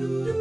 Welcome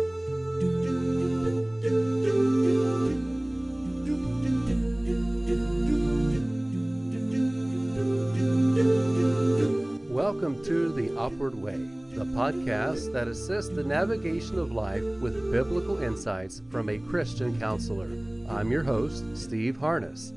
to The Upward Way, the podcast that assists the navigation of life with biblical insights from a Christian counselor. I'm your host, Steve Harness.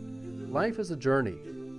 Life is a journey,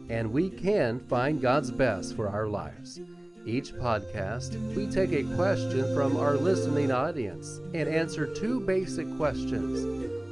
and we can find God's best for our lives. Each podcast, we take a question from our listening audience and answer two basic questions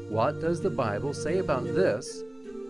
What does the Bible say about this?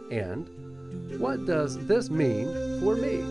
And what does this mean for me?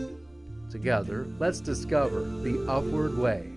Together, let's discover the upward way.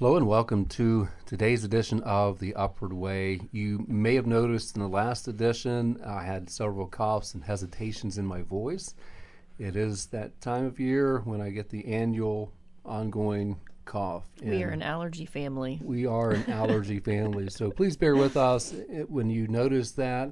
Hello and welcome to today's edition of The Upward Way. You may have noticed in the last edition I had several coughs and hesitations in my voice. It is that time of year when I get the annual ongoing cough. We are an allergy family. We are an allergy family. So please bear with us when you notice that.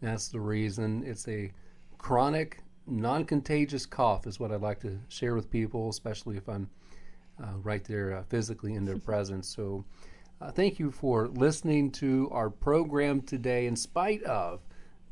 That's the reason. It's a chronic, non contagious cough, is what I'd like to share with people, especially if I'm right there uh, physically in their presence. So uh, thank you for listening to our program today, in spite of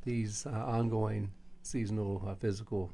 these uh, ongoing seasonal uh, physical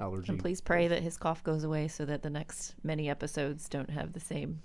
allergy. And please pray that his cough goes away so that the next many episodes don't have the same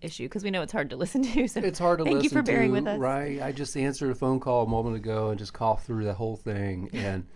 issue because we know it's hard to listen to. So it's hard to listen. thank listen you for bearing to, with us. Right. I just answered a phone call a moment ago and just coughed through the whole thing. And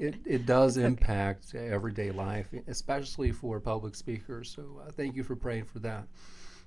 it, it does impact everyday life, especially for public speakers. So uh, thank you for praying for that.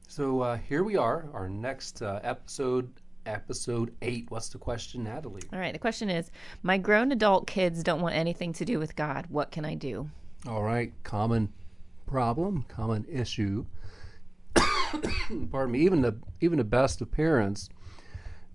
So uh, here we are, our next uh, episode episode eight. What's the question, Natalie? All right. The question is My grown adult kids don't want anything to do with God. What can I do? All right. Common problem, common issue. Pardon me. Even the even the best of parents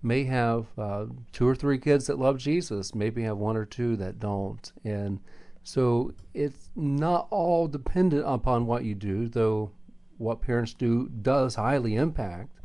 may have uh, two or three kids that love Jesus. Maybe have one or two that don't, and so it's not all dependent upon what you do. Though what parents do does highly impact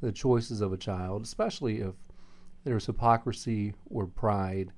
the choices of a child, especially if there's hypocrisy or pride.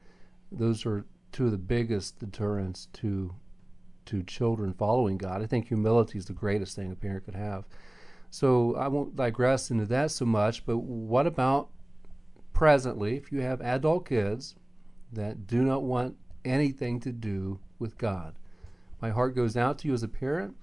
Those are two of the biggest deterrents to to children following God. I think humility is the greatest thing a parent could have. So I won't digress into that so much, but what about presently if you have adult kids that do not want anything to do with God? My heart goes out to you as a parent,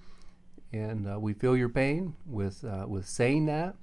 and uh, we feel your pain with uh, with saying that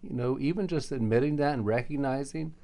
you know, even just admitting that and recognizing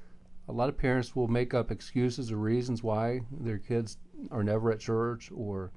a lot of parents will make up excuses or reasons why their kids are never at church or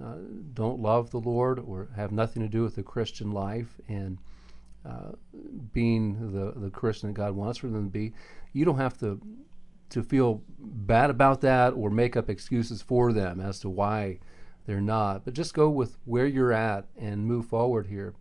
uh, don't love the Lord or have nothing to do with the Christian life and being the, the Christian that God wants for them to be. You don't have to to feel bad about that or make up excuses for them as to why they're not, but just go with where you're at and move forward here.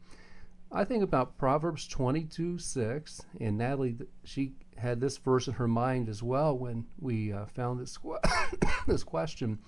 I think about Proverbs 22 6, and Natalie, she had this verse in her mind as well when we uh, found this, this question.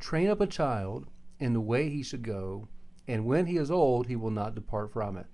Train up a child in the way he should go, and when he is old, he will not depart from it.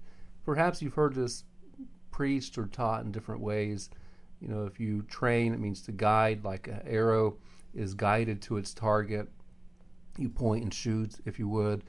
Perhaps you've heard this preached or taught in different ways. You know, if you train, it means to guide, like an arrow is guided to its target. You point and shoot, if you would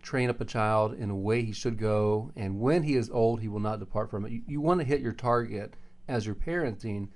train up a child in a way he should go, and when he is old, he will not depart from it. You, you want to hit your target as you're parenting,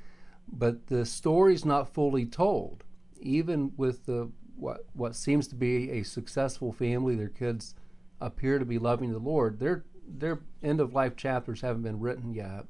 but the story's not fully told. Even with the what what seems to be a successful family, their kids appear to be loving the Lord. Their their end of life chapters haven't been written yet.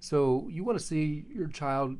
So you want to see your child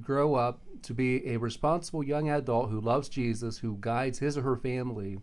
grow up to be a responsible young adult who loves Jesus, who guides his or her family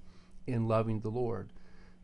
in loving the Lord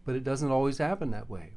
but it doesn't always happen that way.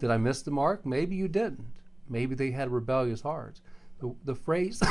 Did I miss the mark? Maybe you didn't. Maybe they had rebellious hearts. The, the phrase,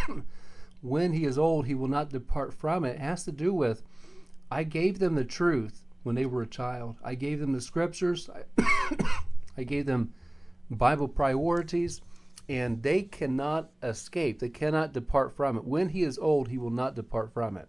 when he is old, he will not depart from it, has to do with I gave them the truth when they were a child. I gave them the scriptures. I, I gave them Bible priorities, and they cannot escape. They cannot depart from it. When he is old, he will not depart from it.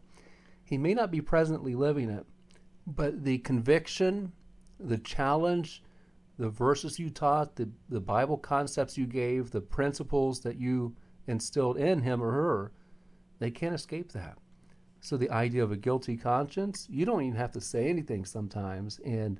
He may not be presently living it, but the conviction, the challenge, the verses you taught, the, the Bible concepts you gave, the principles that you instilled in him or her, They can't escape that. So the idea of a guilty conscience, you don't even have to say anything sometimes, and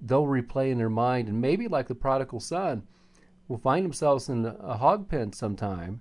they'll replay in their mind, and maybe like the prodigal son, will find themselves in a hog pen sometime,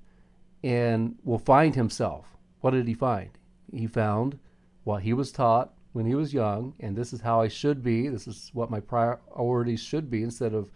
and will find himself. What did he find? He found what he was taught when he was young, and this is how I should be. This is what my priorities should be, instead of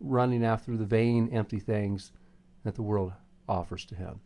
running after the vain, empty things that the world offers to him.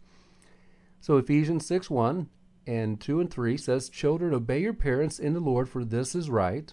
So Ephesians 6 1 and 2 and 3 says, Children, obey your parents in the Lord, for this is right.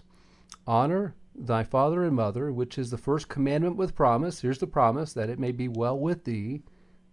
Honor thy father and mother, which is the first commandment with promise. Here's the promise that it may be well with thee,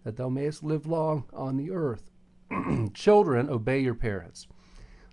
that thou mayest live long on the earth. children, obey your parents.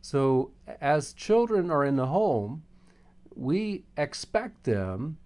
So, as children are in the home, we expect them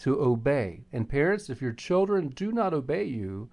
to obey. And parents, if your children do not obey you,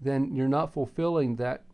then you're not fulfilling that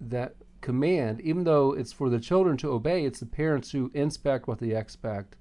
that command, even though it's for the children to obey, it's the parents who inspect what they expect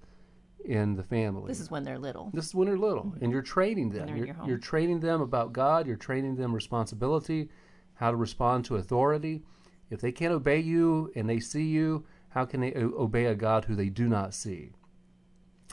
in the family. This is when they're little. This is when they're little, mm-hmm. and you're training them. You're, you're training them about God. You're training them responsibility, how to respond to authority. If they can't obey you and they see you, how can they o- obey a God who they do not see,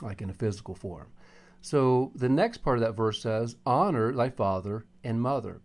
like in a physical form? So the next part of that verse says, "Honor thy father and mother."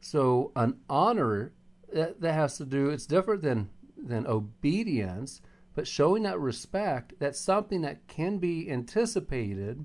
So an honor that, that has to do, it's different than, than obedience, but showing that respect, that's something that can be anticipated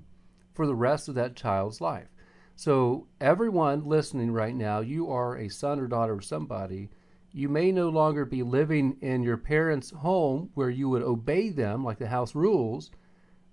for the rest of that child's life. So, everyone listening right now, you are a son or daughter of somebody. You may no longer be living in your parents' home where you would obey them like the house rules,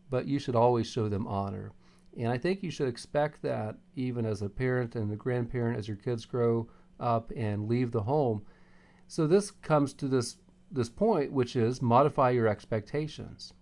but you should always show them honor. And I think you should expect that even as a parent and a grandparent as your kids grow up and leave the home. So this comes to this this point which is modify your expectations.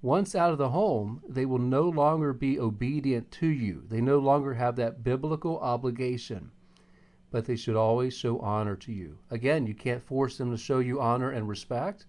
Once out of the home, they will no longer be obedient to you. They no longer have that biblical obligation, but they should always show honor to you. Again, you can't force them to show you honor and respect.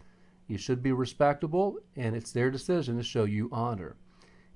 You should be respectable, and it's their decision to show you honor.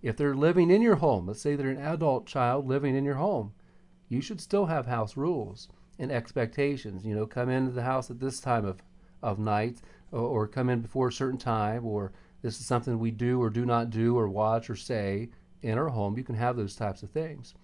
If they're living in your home, let's say they're an adult child living in your home, you should still have house rules and expectations. You know, come into the house at this time of, of night, or, or come in before a certain time, or this is something we do or do not do, or watch or say in our home. You can have those types of things.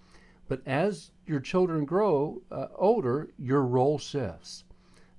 But as your children grow uh, older, your role shifts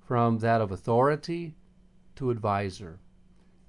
from that of authority to advisor.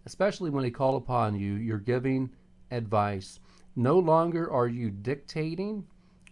Especially when they call upon you, you're giving advice. No longer are you dictating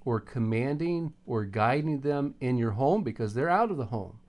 or commanding or guiding them in your home because they're out of the home.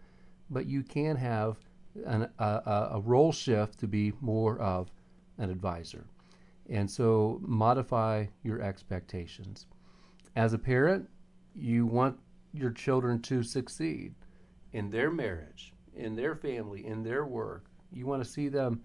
But you can have an, a, a role shift to be more of an advisor. And so modify your expectations. As a parent, you want your children to succeed in their marriage, in their family, in their work. You want to see them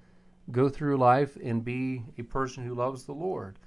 go through life and be a person who loves the Lord.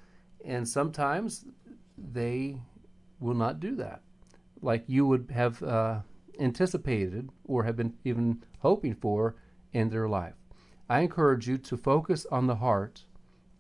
And sometimes they will not do that like you would have uh, anticipated or have been even hoping for in their life. I encourage you to focus on the heart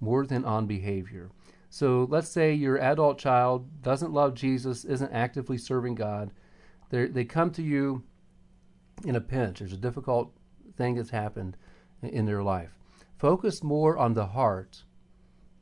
more than on behavior. So let's say your adult child doesn't love Jesus, isn't actively serving God. They're, they come to you in a pinch. There's a difficult thing that's happened in their life. Focus more on the heart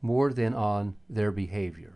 more than on their behavior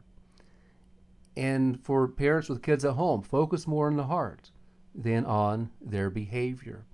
and for parents with kids at home, focus more on the heart than on their behavior.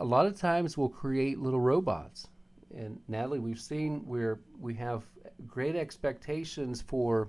A lot of times we'll create little robots. And Natalie, we've seen where we have great expectations for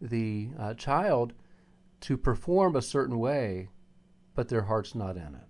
the uh, child to perform a certain way, but their heart's not in it.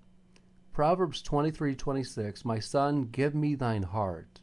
Proverbs 23 26, My son, give me thine heart.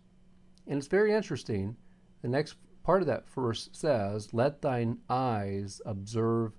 And it's very interesting. The next part of that verse says, Let thine eyes observe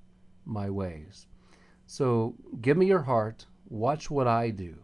my ways. So give me your heart, watch what I do.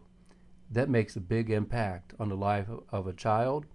That makes a big impact on the life of a child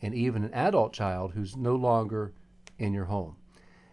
and even an adult child who's no longer in your home.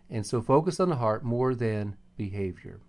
And so focus on the heart more than behavior.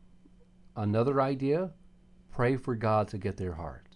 Another idea pray for God to get their heart.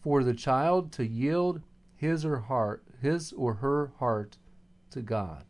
For the child to yield his or heart, his or her heart to God.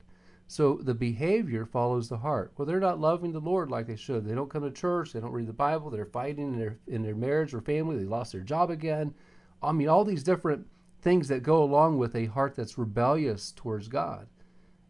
So the behavior follows the heart. Well, they're not loving the Lord like they should. They don't come to church. They don't read the Bible. They're fighting in their in their marriage or family. They lost their job again. I mean, all these different things that go along with a heart that's rebellious towards God.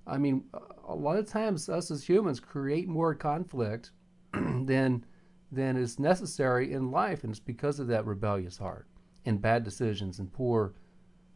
I mean, a lot of times us as humans create more conflict than than is necessary in life, and it's because of that rebellious heart and bad decisions and poor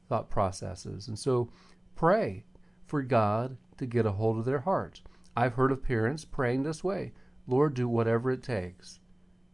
thought processes. And so, pray for God to get a hold of their hearts. I've heard of parents praying this way Lord, do whatever it takes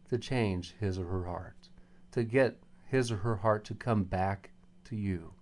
to change his or her heart, to get his or her heart to come back to you.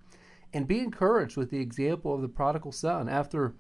And be encouraged with the example of the prodigal son. After,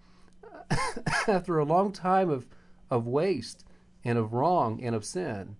after a long time of, of waste and of wrong and of sin,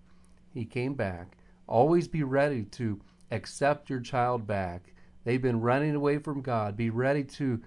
he came back. Always be ready to accept your child back. They've been running away from God. Be ready to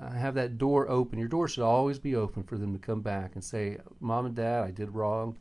have that door open. Your door should always be open for them to come back and say, Mom and Dad, I did wrong.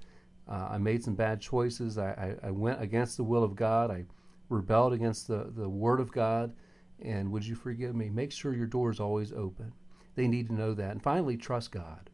Uh, I made some bad choices. I, I, I, went against the will of God. I rebelled against the, the Word of God. And would you forgive me? Make sure your door is always open. They need to know that. And finally, trust God.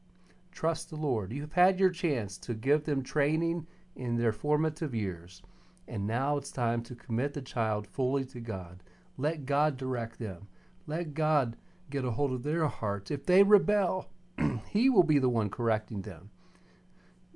Trust the Lord. You've had your chance to give them training in their formative years. And now it's time to commit the child fully to God. Let God direct them. Let God get a hold of their hearts. If they rebel, He will be the one correcting them.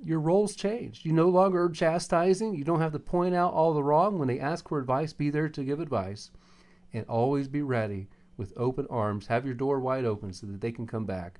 Your roles changed. You no longer are chastising. You don't have to point out all the wrong. When they ask for advice, be there to give advice. And always be ready with open arms. Have your door wide open so that they can come back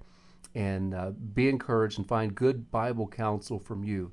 and uh, be encouraged and find good Bible counsel from you.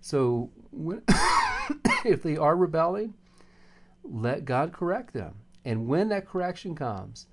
So, when if they are rebelling, let God correct them. And when that correction comes,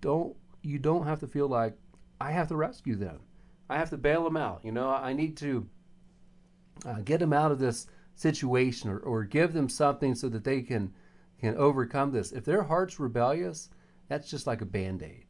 don't you don't have to feel like I have to rescue them. I have to bail them out. You know, I need to uh, get them out of this situation or, or give them something so that they can can overcome this. If their heart's rebellious, that's just like a band aid.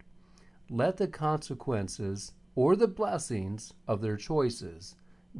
Let the consequences or the blessings of their choices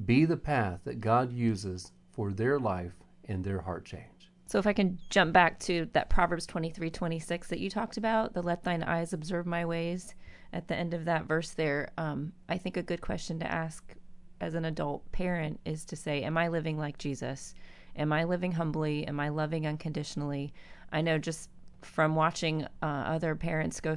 be the path that God uses for their life and their heart change. So if I can jump back to that Proverbs 23 26 that you talked about, the let thine eyes observe my ways at the end of that verse there, um, I think a good question to ask as an adult parent is to say, Am I living like Jesus? Am I living humbly? Am I loving unconditionally? I know just from watching uh, other parents go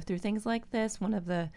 through things like this, one of the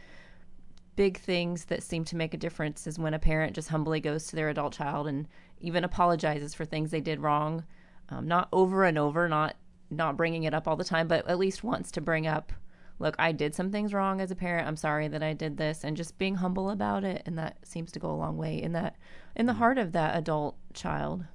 big things that seem to make a difference is when a parent just humbly goes to their adult child and even apologizes for things they did wrong um, not over and over, not not bringing it up all the time, but at least once to bring up, look, I did some things wrong as a parent. I'm sorry that I did this, and just being humble about it, and that seems to go a long way in that in the heart of that adult child.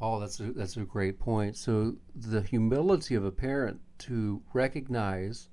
Oh, that's a, that's a great point. So the humility of a parent to recognize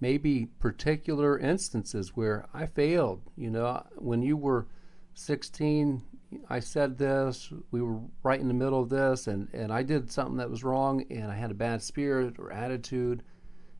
maybe particular instances where I failed. You know, when you were 16, I said this, we were right in the middle of this, and, and I did something that was wrong, and I had a bad spirit or attitude,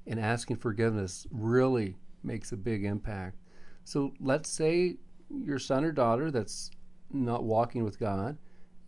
and asking forgiveness really makes a big impact. So let's say your son or daughter that's not walking with God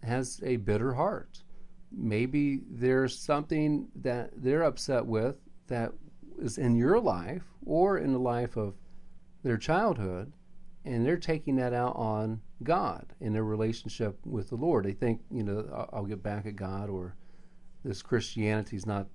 has a bitter heart. Maybe there's something that they're upset with that is in your life or in the life of their childhood and they're taking that out on God in their relationship with the Lord. They think, you know, I'll get back at God or this Christianity is not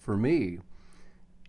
for me.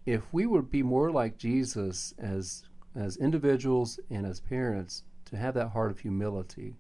If we would be more like Jesus as as individuals and as parents to have that heart of humility,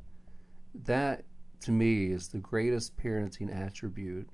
that to me is the greatest parenting attribute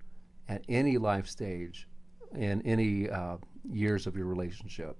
at any life stage and any uh, years of your relationship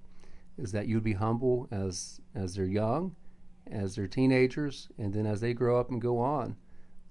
is that you'd be humble as as they're young as they're teenagers and then as they grow up and go on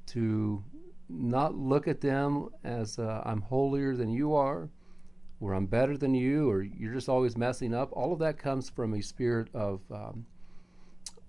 to not look at them as uh, I'm holier than you are or I'm better than you or you're just always messing up. All of that comes from a spirit of um,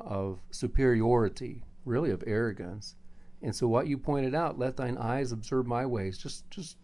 of superiority, really of arrogance. And so what you pointed out, let thine eyes observe my ways. Just just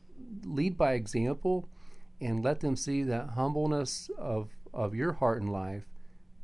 lead by example and let them see that humbleness of of your heart and life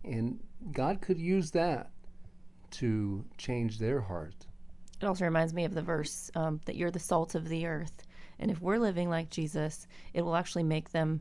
and God could use that to change their heart. It also reminds me of the verse um, that you're the salt of the earth, and if we're living like Jesus, it will actually make them.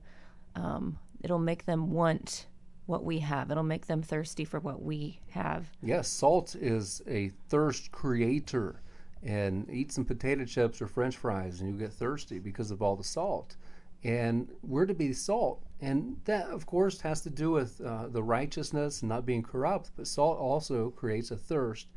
Um, it'll make them want what we have. It'll make them thirsty for what we have. Yes, salt is a thirst creator. And eat some potato chips or French fries, and you get thirsty because of all the salt. and we're to be salt. And that, of course, has to do with uh, the righteousness and not being corrupt. But salt also creates a thirst.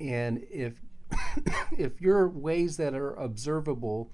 And if if your ways that are observable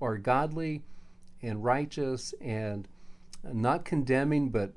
are godly and righteous and not condemning, but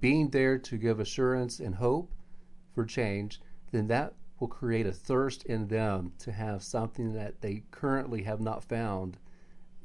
being there to give assurance and hope for change, then that will create a thirst in them to have something that they currently have not found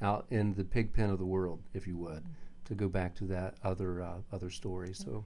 out in the pig pen of the world, if you would, to go back to that other uh, other story. So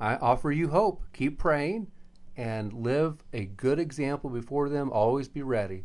I offer you hope. Keep praying and live a good example before them. Always be ready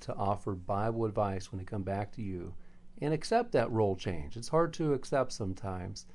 to offer Bible advice when they come back to you and accept that role change. It's hard to accept sometimes,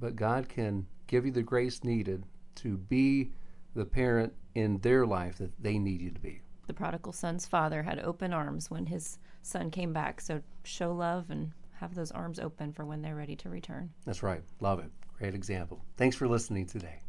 but God can give you the grace needed to be the parent in their life that they need you to be. The prodigal son's father had open arms when his son came back, so show love and have those arms open for when they're ready to return. That's right. Love it. Great example. Thanks for listening today.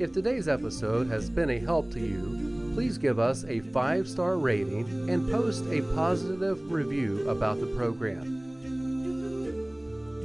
If today's episode has been a help to you, please give us a five star rating and post a positive review about the program.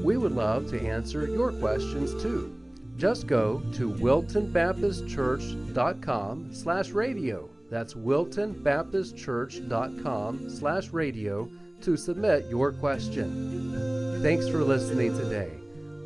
We would love to answer your questions too. Just go to wiltonbaptistchurch.com slash radio. That's wiltonbaptistchurch.com slash radio to submit your question. Thanks for listening today.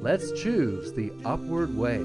Let's choose the upward way.